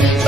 Yeah.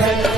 है